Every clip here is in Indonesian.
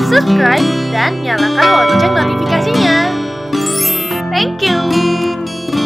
subscribe, dan nyalakan lonceng notifikasinya. Thank you.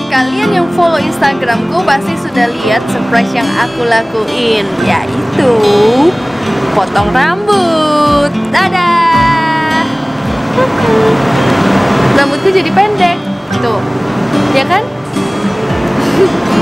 Kalian yang follow Instagramku pasti sudah lihat surprise yang aku lakuin, yaitu potong rambut. Dadah. Rambutku jadi pendek. Tuh. Ya kan?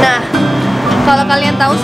Nah, kalau kalian tahu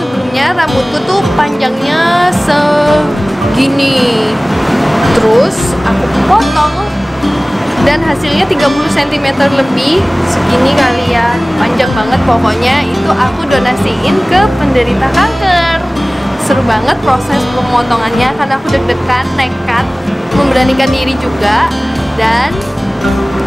rambutku tuh panjangnya segini. Terus aku potong dan hasilnya 30 cm lebih. Segini kali ya panjang banget pokoknya. Itu aku donasiin ke penderita kanker. Seru banget proses pemotongannya karena aku deg-degan nekat memberanikan diri juga. Dan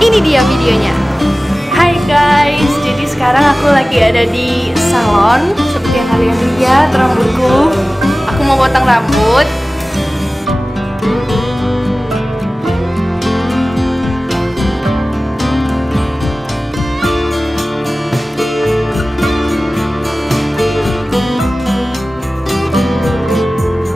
ini dia videonya Hai guys. Jadi sekarang aku lagi ada di salon. Seperti yang kalian lihat rambutku. Aku mau potong rambut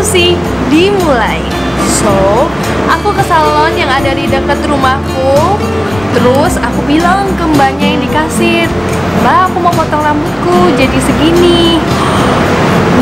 eksekusi dimulai. So, aku ke salon yang ada di dekat rumahku. Terus aku bilang ke mbaknya yang di kasir, Mbak, aku mau potong rambutku jadi segini.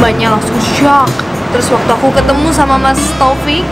Mbaknya langsung shock. Terus waktu aku ketemu sama Mas Taufik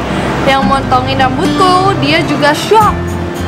yang motongin rambutku, dia juga shock.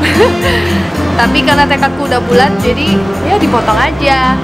Tapi karena tekadku udah bulat, jadi ya dipotong aja.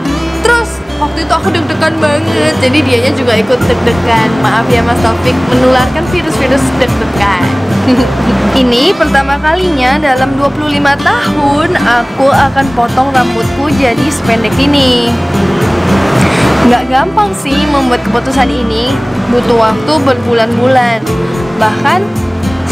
Terus waktu itu aku deg-degan banget jadi dianya juga ikut deg-degan. Maaf ya Mas Taufik menularkan virus-virus deg-degan. Ini pertama kalinya dalam 25 tahun aku akan potong rambutku jadi sependek ini. Nggak gampang sih membuat keputusan ini. Butuh waktu berbulan-bulan. Bahkan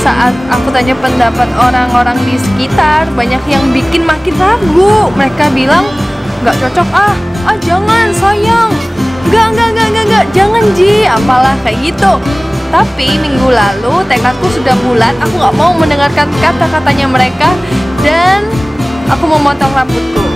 saat aku tanya pendapat orang-orang di sekitar banyak yang bikin makin ragu. Mereka bilang nggak cocok ah ah jangan sayang. Nggak nggak nggak nggak nggak. Jangan Ji. Apalah kayak gitu. Tapi minggu lalu tekadku sudah bulat. Aku nggak mau mendengarkan kata-katanya mereka. Dan aku memotong rambutku.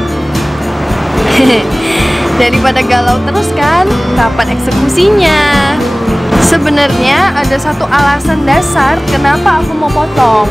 Daripada galau terus kan? Kapan eksekusinya? Sebenarnya ada satu alasan dasar kenapa aku mau potong.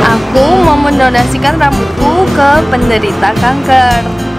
Aku mau mendonasikan rambutku ke penderita kanker.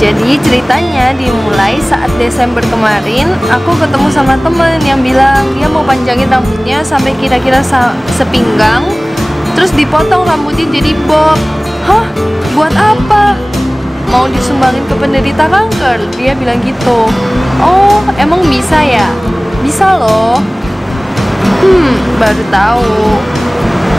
Jadi ceritanya dimulai saat Desember kemarin aku ketemu sama temen yang bilang dia mau panjangin rambutnya sampai kira-kira sepinggang terus dipotong rambutnya jadi bob. Hah? Buat apa? Mau disumbangin ke penderita kanker? Dia bilang gitu. Oh, emang bisa ya? Bisa loh. Hmm, baru tahu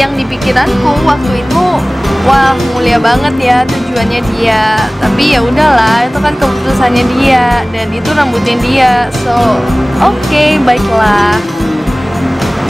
yang di pikiranku waktu itu wah mulia banget ya tujuannya dia. Tapi ya udahlah itu kan keputusannya dia dan itu rambutnya dia. So oke okay, baiklah.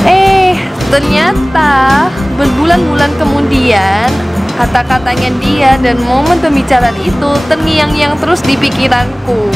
Eh ternyata berbulan-bulan kemudian kata-katanya dia dan momen pembicaraan itu terngiang-ngiang terus di pikiranku.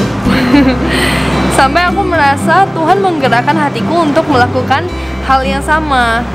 Sampai aku merasa Tuhan menggerakkan hatiku untuk melakukan hal yang sama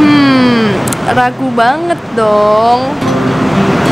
Hmm, ragu banget dong.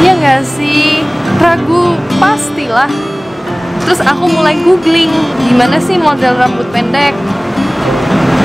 Iya nggak sih? Ragu pastilah. Terus aku mulai googling gimana sih model rambut pendek.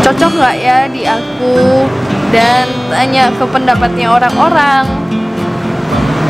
Cocok nggak ya di aku? Dan tanya ke pendapatnya orang-orang.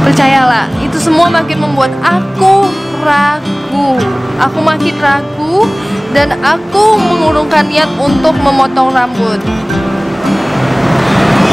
Percayalah, itu semua makin membuat aku ragu. Aku makin ragu dan aku mengurungkan niat untuk memotong rambut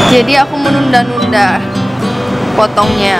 jadi aku menunda-nunda potongnya.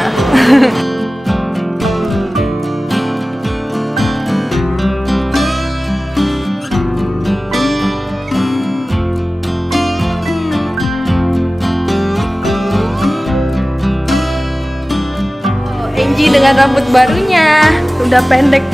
Oh, dengan rambut barunya. Udah pendek.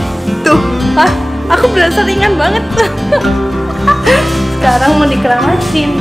Tuh ah aku berasa ringan banget. Sekarang mau dikeramasin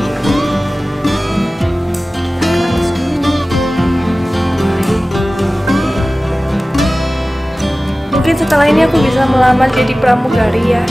mungkin setelah ini aku bisa melamar jadi pramugari ya.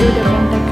Udah pendek.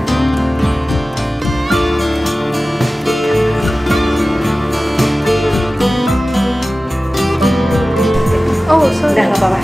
Oh sudah udah nggak apa-apa.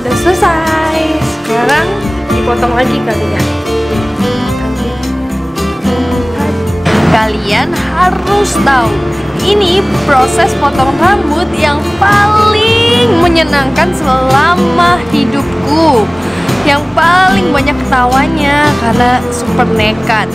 Udah selesai. Sekarang dipotong lagi kalinya. Kalian harus tahu ini proses potong rambut yang paling menyenangkan selama hidupku. Yang paling banyak ketawanya karena super nekat.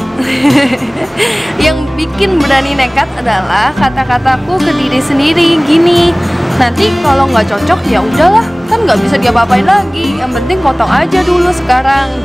yang bikin berani nekat adalah kata-kataku ke diri sendiri gini. Nanti kalau nggak cocok ya udahlah, kan nggak bisa diapa-apain lagi. Yang penting potong aja dulu sekarang.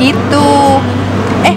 Gitu. Eh,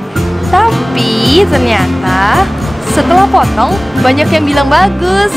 tapi ternyata setelah potong banyak yang bilang bagus,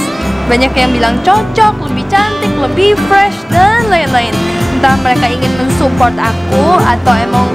banyak yang bilang cocok, lebih cantik, lebih fresh dan lain-lain. Entah mereka ingin mensupport aku atau emang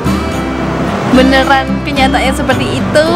beneran kenyataannya seperti itu,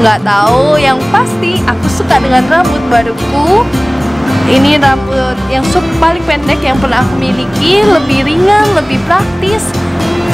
nggak tahu. Yang pasti aku suka dengan rambut baruku. Ini rambut yang sup paling pendek yang pernah aku miliki, lebih ringan, lebih praktis,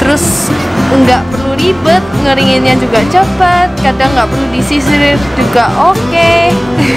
terus nggak perlu ribet ngeringinnya juga cepat kadang nggak perlu disisir juga oke.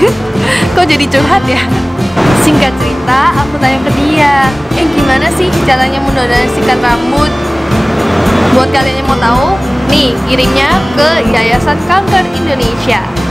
Kok jadi curhat ya? Singkat cerita aku tanya ke dia eh gimana sih caranya mendonasikan rambut? Buat kalian yang mau tahu nih kirimnya ke Yayasan Kanker Indonesia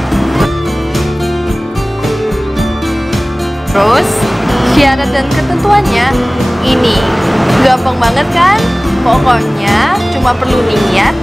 terus syarat dan ketentuannya. Ini gampang banget kan? Pokoknya cuma perlu niat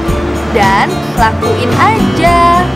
dan lakuin aja.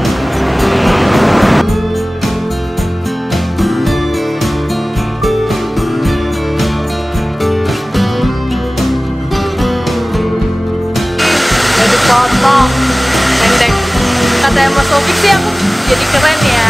Jadi potong pendek. Kata Mas Sofik sih aku jadi keren ya.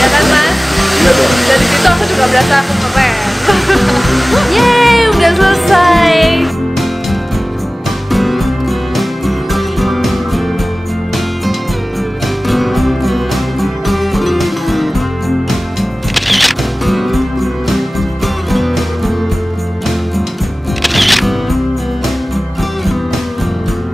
Ya kan mas? Iya dong. dari situ aku juga berasa aku keren. Yeay udah selesai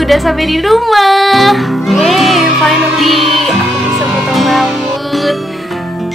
aku udah sampai di rumah. Yeay, finally aku bisa potong rambut.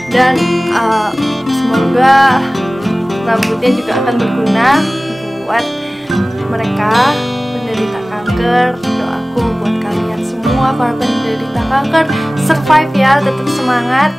Dan uh, semoga rambutnya juga akan berguna buat mereka penderita kanker. Doaku buat kalian semua para penderita kanker survive ya, tetap semangat.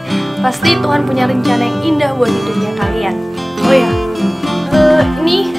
Pasti Tuhan punya rencana yang indah buat hidupnya kalian. Oh ya, eh, ini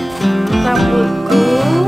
rambutku.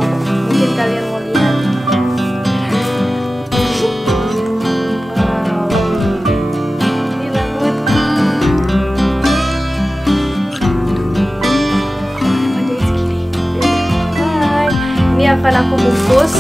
Bungkus,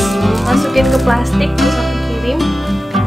masukin ke plastik terus aku kirim.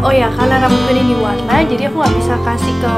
Oh ya, karena rambutku ini warna, jadi aku nggak bisa kasih ke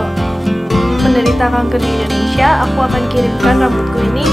penderita kanker di Indonesia. Aku akan kirimkan rambutku ini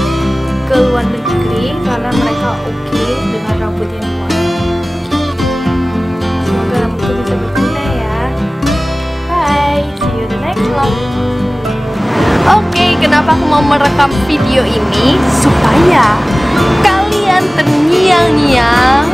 ke luar negeri karena mereka oke dengan rambut yang warna. Semoga rambutku bisa berguna ya. Bye, see you the next vlog. Oke, kenapa aku mau merekam video ini? Supaya kalian terngiang-ngiang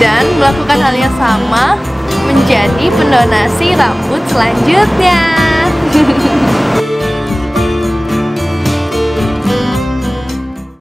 dan melakukan hal yang sama menjadi pendonasi rambut selanjutnya.